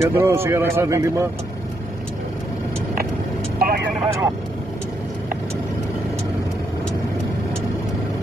Κέντρο, Σιγαρασάρτη Λίμα.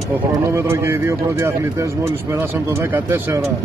Το χρονόμετρο και οι δύο πρώτοι αθλητές μόλις περάσαν το 14.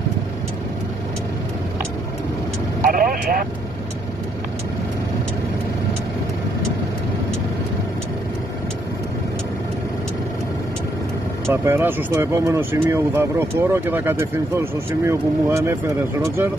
Θα περάσω στο επόμενο σημείο που θα βρω χώρο και θα κατευθυνθώ στο σημείο που μου ανέφερες Ρότζερ.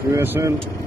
QSL